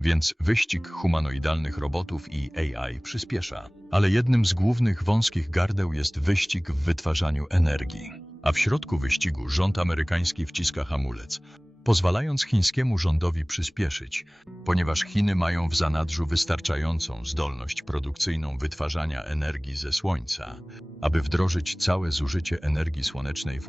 więc wyścig humanoidalnych robotów i AI przyspiesza. Ale jednym z głównych wąskich gardeł jest wyścig w wytwarzaniu energii. A w środku wyścigu rząd amerykański wciska hamulec, pozwalając chińskiemu rządowi przyspieszyć, ponieważ Chiny mają w zanadrzu wystarczającą zdolność produkcyjną wytwarzania energii ze słońca, aby wdrożyć całe zużycie energii słonecznej w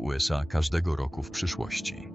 USA każdego roku w przyszłości.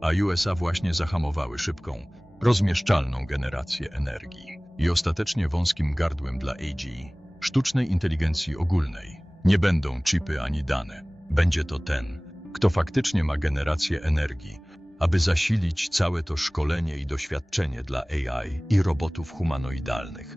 A USA właśnie zahamowały szybką, rozmieszczalną generację energii i ostatecznie wąskim gardłem dla AG, sztucznej inteligencji ogólnej. Nie będą chipy ani dane. Będzie to ten, kto faktycznie ma generację energii, aby zasilić całe to szkolenie i doświadczenie dla AI i robotów humanoidalnych.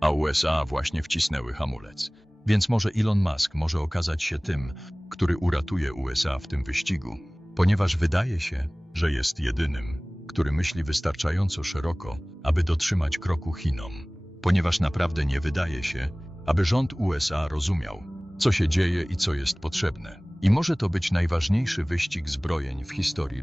A USA właśnie wcisnęły hamulec. Więc może Elon Musk może okazać się tym, który uratuje USA w tym wyścigu, ponieważ wydaje się, że jest jedynym, który myśli wystarczająco szeroko, aby dotrzymać kroku Chinom, ponieważ naprawdę nie wydaje się, aby rząd USA rozumiał, co się dzieje i co jest potrzebne. I może to być najważniejszy wyścig zbrojeń w historii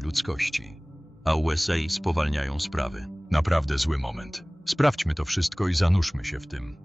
ludzkości. A USA spowalniają sprawy. Naprawdę zły moment. Sprawdźmy to wszystko i zanurzmy się w tym.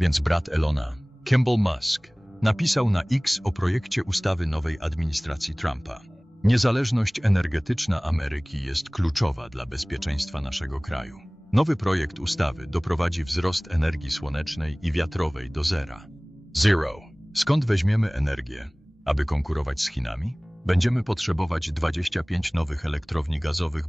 Więc brat Elona, Kimball Musk, napisał na X o projekcie ustawy nowej administracji Trumpa. Niezależność energetyczna Ameryki jest kluczowa dla bezpieczeństwa naszego kraju. Nowy projekt ustawy doprowadzi wzrost energii słonecznej i wiatrowej do zera. Zero. Skąd weźmiemy energię, aby konkurować z Chinami? Będziemy potrzebować 25 nowych elektrowni gazowych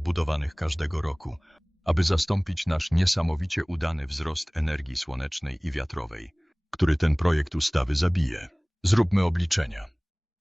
budowanych każdego roku, aby zastąpić nasz niesamowicie udany wzrost energii słonecznej i wiatrowej, który ten projekt ustawy zabije. Zróbmy obliczenia.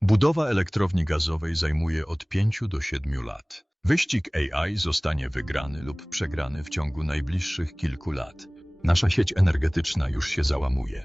Budowa elektrowni gazowej zajmuje od 5 do 7 lat. Wyścig AI zostanie wygrany lub przegrany w ciągu najbliższych kilku lat. Nasza sieć energetyczna już się załamuje.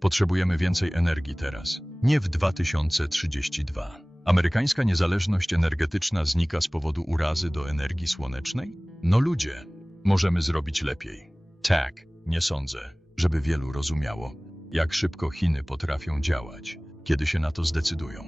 Potrzebujemy więcej energii teraz, nie w 2032. Amerykańska niezależność energetyczna znika z powodu urazy do energii słonecznej? No ludzie, możemy zrobić lepiej. Tak, nie sądzę, żeby wielu rozumiało, jak szybko Chiny potrafią działać, kiedy się na to zdecydują.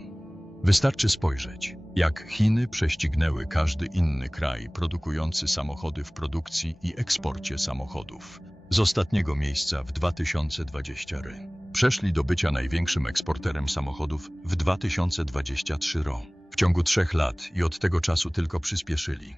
Wystarczy spojrzeć, jak Chiny prześcignęły każdy inny kraj produkujący samochody w produkcji i eksporcie samochodów. Z ostatniego miejsca w 2020 r. Przeszli do bycia największym eksporterem samochodów w 2023 r. W ciągu trzech lat i od tego czasu tylko przyspieszyli.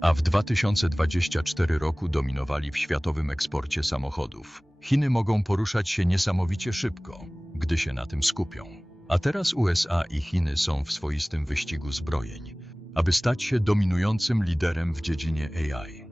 A w 2024 roku dominowali w światowym eksporcie samochodów. Chiny mogą poruszać się niesamowicie szybko, gdy się na tym skupią. A teraz USA i Chiny są w swoistym wyścigu zbrojeń, aby stać się dominującym liderem w dziedzinie AI.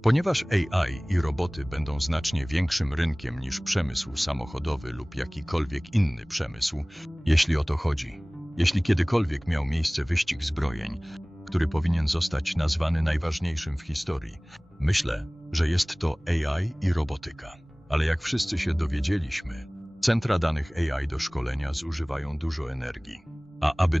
Ponieważ AI i roboty będą znacznie większym rynkiem niż przemysł samochodowy lub jakikolwiek inny przemysł, jeśli o to chodzi. Jeśli kiedykolwiek miał miejsce wyścig zbrojeń, który powinien zostać nazwany najważniejszym w historii, myślę, że jest to AI i robotyka. Ale jak wszyscy się dowiedzieliśmy, centra danych AI do szkolenia zużywają dużo energii. A aby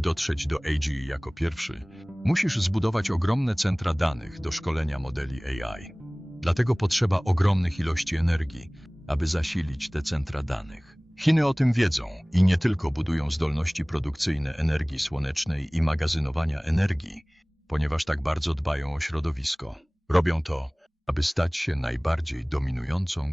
dotrzeć do AGI jako pierwszy, musisz zbudować ogromne centra danych do szkolenia modeli AI. Dlatego potrzeba ogromnych ilości energii, aby zasilić te centra danych. Chiny o tym wiedzą i nie tylko budują zdolności produkcyjne energii słonecznej i magazynowania energii, ponieważ tak bardzo dbają o środowisko. Robią to, aby stać się najbardziej dominującą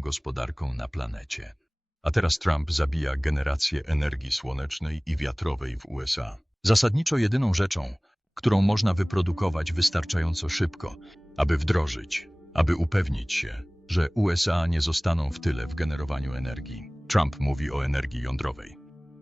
gospodarką na planecie. A teraz Trump zabija generację energii słonecznej i wiatrowej w USA. Zasadniczo jedyną rzeczą, którą można wyprodukować wystarczająco szybko, aby wdrożyć, aby upewnić się, że USA nie zostaną w tyle w generowaniu energii. Trump mówi o energii jądrowej.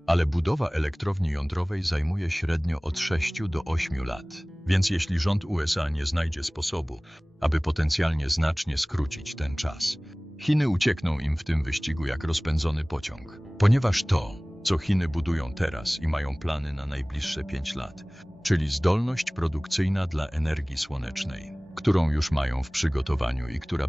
Ale budowa elektrowni jądrowej zajmuje średnio od 6 do 8 lat. Więc jeśli rząd USA nie znajdzie sposobu, aby potencjalnie znacznie skrócić ten czas, Chiny uciekną im w tym wyścigu jak rozpędzony pociąg. Ponieważ to, co Chiny budują teraz i mają plany na najbliższe 5 lat, czyli zdolność produkcyjna dla energii słonecznej, którą już mają w przygotowaniu i która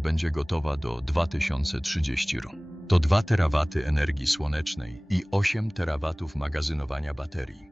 będzie gotowa do 2030 roku. To 2 terawaty energii słonecznej i 8 terawatów magazynowania baterii.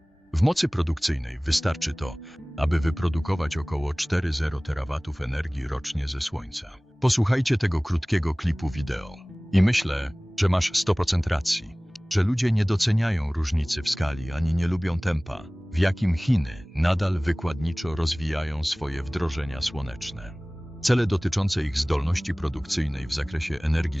W mocy produkcyjnej wystarczy to, aby wyprodukować około 4,0 terawatów energii rocznie ze słońca. Posłuchajcie tego krótkiego klipu wideo i myślę, że masz 100% racji, że ludzie nie doceniają różnicy w skali ani nie lubią tempa, w jakim Chiny nadal wykładniczo rozwijają swoje wdrożenia słoneczne. cele dotyczące ich zdolności produkcyjnej w zakresie energii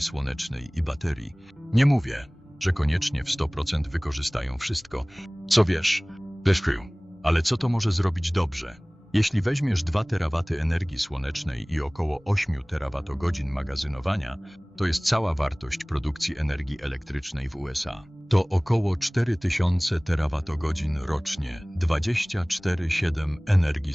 słonecznej i baterii. Nie mówię, że koniecznie w 100% wykorzystają wszystko, co wiesz, Leszkrył. Ale co to może zrobić dobrze? Jeśli weźmiesz 2 terawaty energii słonecznej i około 8 terawatogodzin magazynowania, to jest cała wartość produkcji energii elektrycznej w USA. To około 4000 terawatogodzin rocznie, 24,7 energii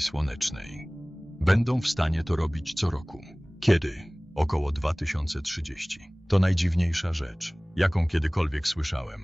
słonecznej. Będą w stanie to robić co roku. Kiedy? Około 2030. To najdziwniejsza rzecz, jaką kiedykolwiek słyszałem.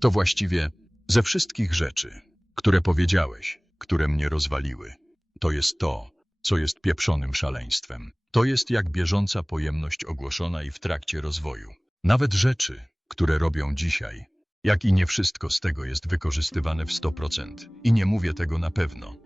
To właściwie ze wszystkich rzeczy, które powiedziałeś, które mnie rozwaliły, to jest to, co jest pieprzonym szaleństwem. To jest jak bieżąca pojemność ogłoszona i w trakcie rozwoju. Nawet rzeczy, które robią dzisiaj, jak i nie wszystko z tego jest wykorzystywane w 100%. I nie mówię tego na pewno.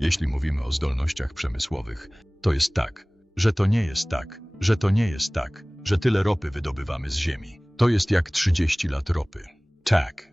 Jeśli mówimy o zdolnościach przemysłowych, to jest tak, że to nie jest tak, że to nie jest tak, że tyle ropy wydobywamy z ziemi. To jest jak 30 lat ropy. Tak.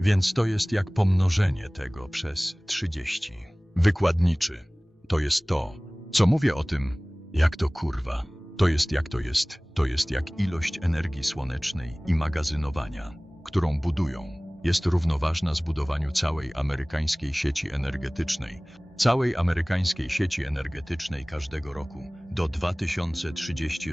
Więc to jest jak pomnożenie tego przez 30. Wykładniczy. To jest to, co mówię o tym, jak to kurwa. To jest jak to jest. To jest jak ilość energii słonecznej i magazynowania, którą budują. Jest równoważna zbudowaniu całej amerykańskiej sieci energetycznej, całej amerykańskiej sieci energetycznej każdego roku do 2030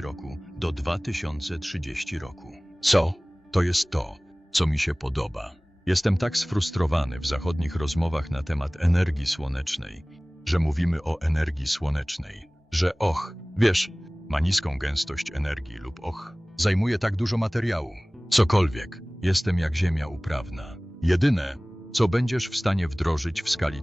roku, do 2030 roku. Co? To jest to, co mi się podoba. Jestem tak sfrustrowany w zachodnich rozmowach na temat energii słonecznej, że mówimy o energii słonecznej, że och, wiesz, ma niską gęstość energii lub och, zajmuje tak dużo materiału. Cokolwiek, jestem jak ziemia uprawna. Jedyne, co będziesz w stanie wdrożyć w skali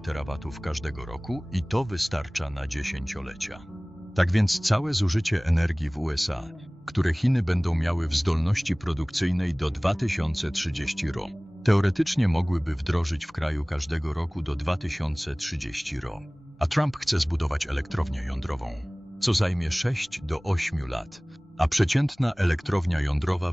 terawatów każdego roku i to wystarcza na dziesięciolecia. Tak więc całe zużycie energii w USA, które Chiny będą miały w zdolności produkcyjnej do 2030 roku, teoretycznie mogłyby wdrożyć w kraju każdego roku do 2030 roku. A Trump chce zbudować elektrownię jądrową, co zajmie 6 do 8 lat, a przeciętna elektrownia jądrowa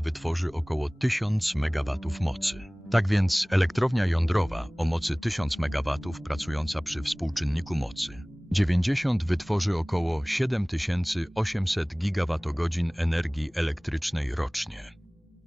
wytworzy około 1000 MW mocy. Tak więc elektrownia jądrowa o mocy 1000 MW pracująca przy współczynniku mocy 90 wytworzy około 7800 gigawatogodzin energii elektrycznej rocznie.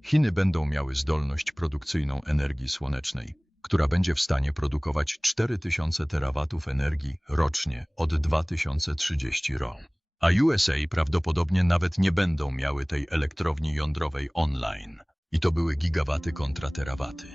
Chiny będą miały zdolność produkcyjną energii słonecznej, która będzie w stanie produkować 4000 terawatów energii rocznie od 2030 roku. A USA prawdopodobnie nawet nie będą miały tej elektrowni jądrowej online. I to były gigawaty kontra terawaty.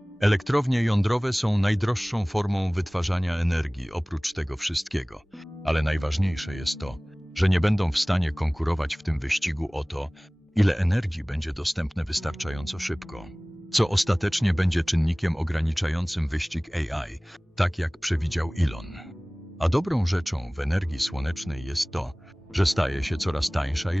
Elektrownie jądrowe są najdroższą formą wytwarzania energii oprócz tego wszystkiego, ale najważniejsze jest to, że nie będą w stanie konkurować w tym wyścigu o to, ile energii będzie dostępne wystarczająco szybko, co ostatecznie będzie czynnikiem ograniczającym wyścig AI, tak jak przewidział Elon. A dobrą rzeczą w energii słonecznej jest to, że staje się coraz tańsza i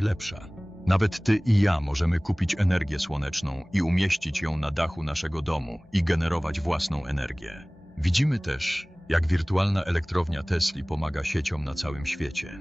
lepsza. Nawet ty i ja możemy kupić energię słoneczną i umieścić ją na dachu naszego domu i generować własną energię. Widzimy też, jak wirtualna elektrownia Tesli pomaga sieciom na całym świecie.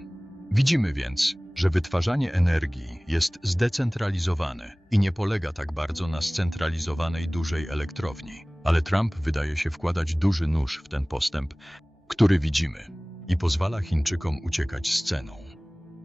Widzimy więc, że wytwarzanie energii jest zdecentralizowane i nie polega tak bardzo na scentralizowanej dużej elektrowni. Ale Trump wydaje się wkładać duży nóż w ten postęp, który widzimy, i pozwala Chińczykom uciekać z ceną.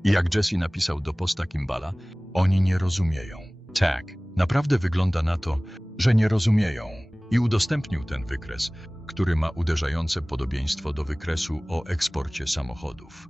Jak Jesse napisał do posta Kimbala, oni nie rozumieją. Tak, naprawdę wygląda na to, że nie rozumieją. I udostępnił ten wykres, który ma uderzające podobieństwo do wykresu o eksporcie samochodów,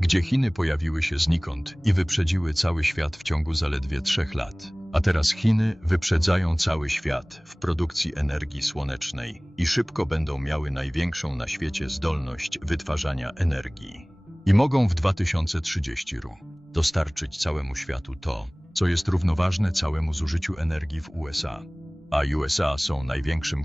gdzie Chiny pojawiły się znikąd i wyprzedziły cały świat w ciągu zaledwie trzech lat. A teraz Chiny wyprzedzają cały świat w produkcji energii słonecznej i szybko będą miały największą na świecie zdolność wytwarzania energii i mogą w 2030 roku dostarczyć całemu światu to, co jest równoważne całemu zużyciu energii w USA. A USA są największym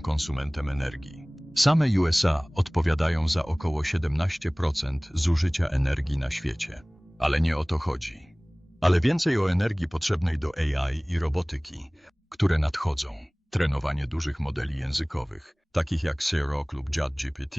konsumentem energii. Same USA odpowiadają za około 17% zużycia energii na świecie. Ale nie o to chodzi. Ale więcej o energii potrzebnej do AI i robotyki, które nadchodzą. Trenowanie dużych modeli językowych, takich jak Sirok lub ChatGPT,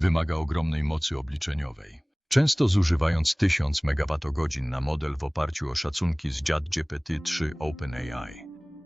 wymaga ogromnej mocy obliczeniowej. Często zużywając 1000 MWh na model w oparciu o szacunki z ChatGPT-3 OpenAI.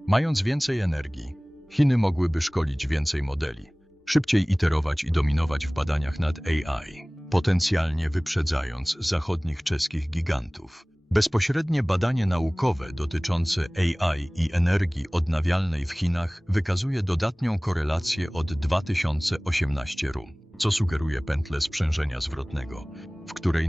Mając więcej energii, Chiny mogłyby szkolić więcej modeli, szybciej iterować i dominować w badaniach nad AI. potencjalnie wyprzedzając zachodnich czeskich gigantów. Bezpośrednie badanie naukowe dotyczące AI i energii odnawialnej w Chinach wykazuje dodatnią korelację od 2018 r., co sugeruje pętlę sprzężenia zwrotnego, w której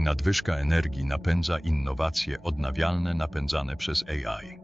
nadwyżka energii napędza innowacje odnawialne napędzane przez AI.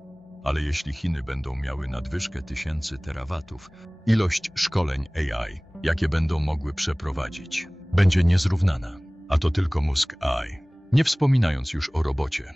Ale jeśli Chiny będą miały nadwyżkę tysięcy terawatów, ilość szkoleń AI, jakie będą mogły przeprowadzić, będzie niezrównana. A to tylko mózg AI. Nie wspominając już o robocie.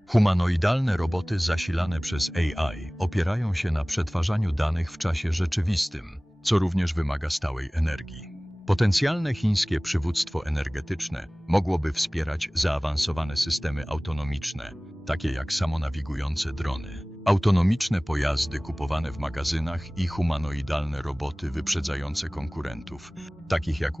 Humanoidalne roboty zasilane przez AI opierają się na przetwarzaniu danych w czasie rzeczywistym, co również wymaga stałej energii. Potencjalne chińskie przywództwo energetyczne mogłoby wspierać zaawansowane systemy autonomiczne, takie jak samonawigujące drony, autonomiczne pojazdy kupowane w magazynach i humanoidalne roboty wyprzedzające konkurentów, takich jak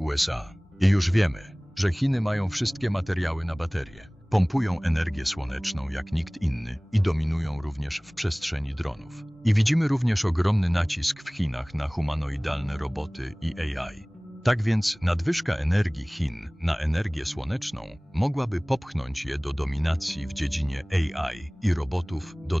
USA. I już wiemy, że Chiny mają wszystkie materiały na baterie. Pompują energię słoneczną jak nikt inny i dominują również w przestrzeni dronów. I widzimy również ogromny nacisk w Chinach na humanoidalne roboty i AI. Tak więc nadwyżka energii Chin na energię słoneczną mogłaby popchnąć je do dominacji w dziedzinie AI i robotów do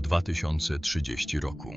2030 roku.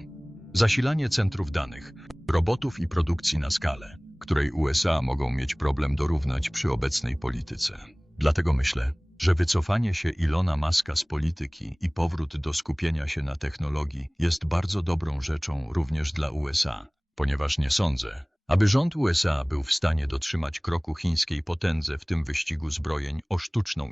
Zasilanie centrów danych, robotów i produkcji na skalę, której USA mogą mieć problem dorównać przy obecnej polityce. Dlatego myślę, że wycofanie się Ilona Maska z polityki i powrót do skupienia się na technologii jest bardzo dobrą rzeczą również dla USA, ponieważ nie sądzę, aby rząd USA był w stanie dotrzymać kroku chińskiej potędze w tym wyścigu zbrojeń o sztuczną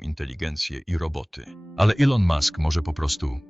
inteligencję i roboty. Ale Elon Musk może po prostu,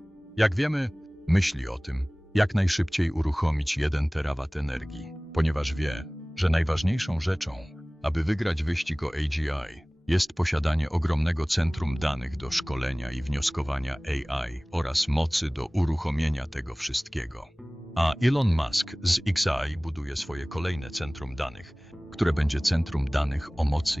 jak wiemy, myśli o tym, jak najszybciej uruchomić 1 terawat energii, ponieważ wie, że najważniejszą rzeczą, aby wygrać wyścig o AGI, jest posiadanie ogromnego centrum danych do szkolenia i wnioskowania AI oraz mocy do uruchomienia tego wszystkiego. A Elon Musk z XAI buduje swoje kolejne centrum danych, które będzie centrum danych o mocy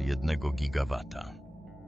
1 gigawata.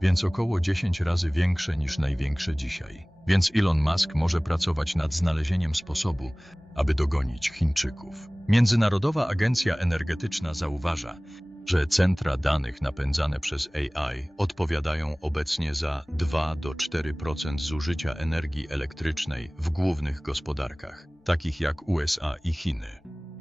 Więc około 10 razy większe niż największe dzisiaj. Więc Elon Musk może pracować nad znalezieniem sposobu, aby dogonić Chińczyków. Międzynarodowa Agencja Energetyczna zauważa, że centra danych napędzane przez AI odpowiadają obecnie za 2 do 4% zużycia energii elektrycznej w głównych gospodarkach, takich jak USA i Chiny.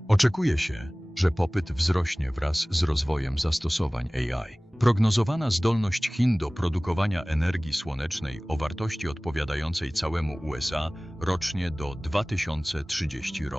Oczekuje się, że popyt wzrośnie wraz z rozwojem zastosowań AI. Prognozowana zdolność Chin do produkowania energii słonecznej o wartości odpowiadającej całemu USA rocznie do 2030 r.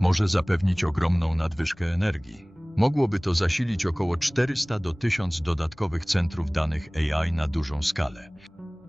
może zapewnić ogromną nadwyżkę energii. Mogłoby to zasilić około 400 do 1000 dodatkowych centrów danych AI na dużą skalę.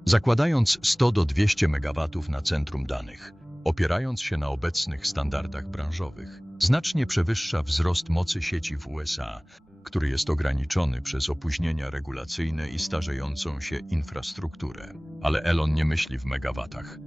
Zakładając 100 do 200 MW na centrum danych, opierając się na obecnych standardach branżowych, znacznie przewyższa wzrost mocy sieci w USA, który jest ograniczony przez opóźnienia regulacyjne i starzejącą się infrastrukturę. Ale Elon nie myśli w megawatach.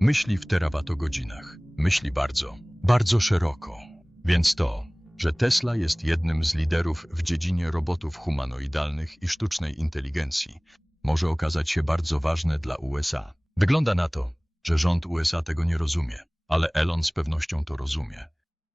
Myśli w terawatogodzinach. Myśli bardzo, bardzo szeroko. Więc to, że Tesla jest jednym z liderów w dziedzinie robotów humanoidalnych i sztucznej inteligencji, może okazać się bardzo ważne dla USA. Wygląda na to, że rząd USA tego nie rozumie, ale Elon z pewnością to rozumie.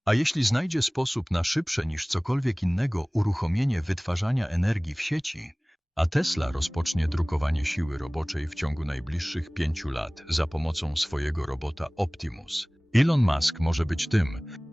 A jeśli znajdzie sposób na szybsze niż cokolwiek innego uruchomienie wytwarzania energii w sieci, a Tesla rozpocznie drukowanie siły roboczej w ciągu najbliższych pięciu lat za pomocą swojego robota Optimus, Elon Musk może być tym,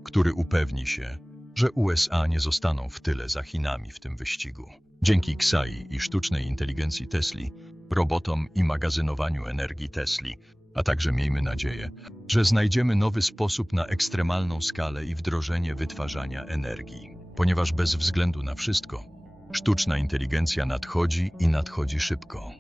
który upewni się, że USA nie zostaną w tyle za Chinami w tym wyścigu. Dzięki XAI i sztucznej inteligencji Tesli, robotom i magazynowaniu energii Tesli, a także miejmy nadzieję, że znajdziemy nowy sposób na ekstremalną skalę i wdrożenie wytwarzania energii. Ponieważ bez względu na wszystko, sztuczna inteligencja nadchodzi i nadchodzi szybko.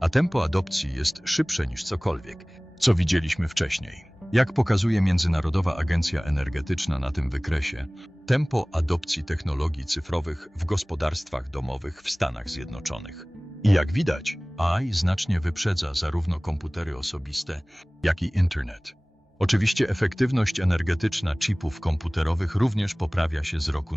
A tempo adopcji jest szybsze niż cokolwiek, co widzieliśmy wcześniej. Jak pokazuje Międzynarodowa Agencja Energetyczna na tym wykresie, tempo adopcji technologii cyfrowych w gospodarstwach domowych w Stanach Zjednoczonych. I jak widać, AI znacznie wyprzedza zarówno komputery osobiste, jak i internet. Oczywiście efektywność energetyczna chipów komputerowych również poprawia się z roku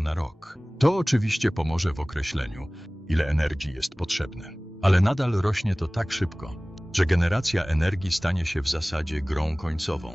na rok. To oczywiście pomoże w określeniu, ile energii jest potrzebne. Ale nadal rośnie to tak szybko, że generacja energii stanie się w zasadzie grą końcową.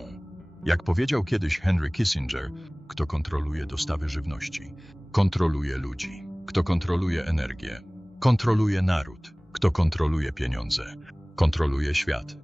Jak powiedział kiedyś Henry Kissinger, kto kontroluje dostawy żywności, kontroluje ludzi. Kto kontroluje energię, kontroluje naród. Kto kontroluje pieniądze, kontroluje świat.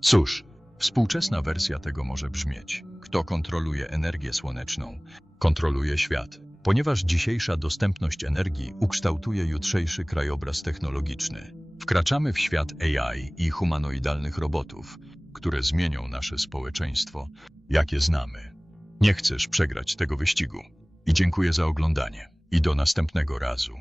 Cóż, współczesna wersja tego może brzmieć: Kto kontroluje energię słoneczną, kontroluje świat. Ponieważ dzisiejsza dostępność energii ukształtuje jutrzejszy krajobraz technologiczny. Wkraczamy w świat AI i humanoidalnych robotów, które zmienią nasze społeczeństwo, jakie znamy. Nie chcesz przegrać tego wyścigu. I dziękuję za oglądanie. I do następnego razu.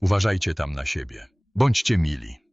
Uważajcie tam na siebie. Bądźcie mili.